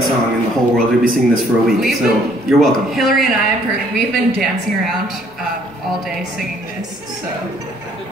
song in the whole world. You'll be singing this for a week, we've so been, you're welcome. Hillary and I—we've been dancing around uh, all day singing this, so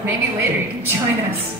maybe later you can join us.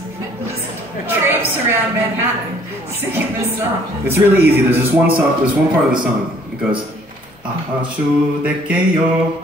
Traipse around Manhattan singing this song. It's really easy. There's just one song. There's one part of the song. It goes, Aa-shu Dekei-oo.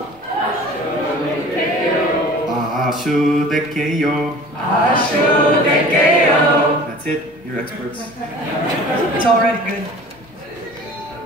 de Ahashudekeyo. That's it. You're experts. It's all right. good.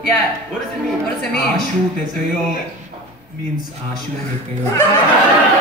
Yeah. What does it mean? What does it mean? Ashu means Ashu Teteyo.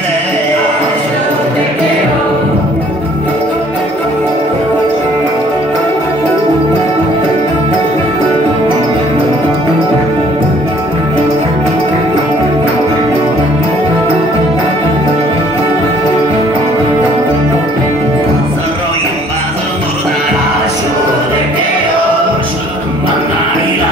되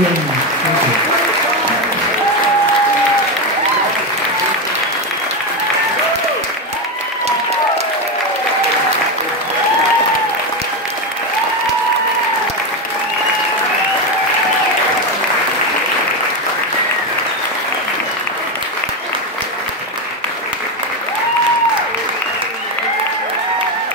嗯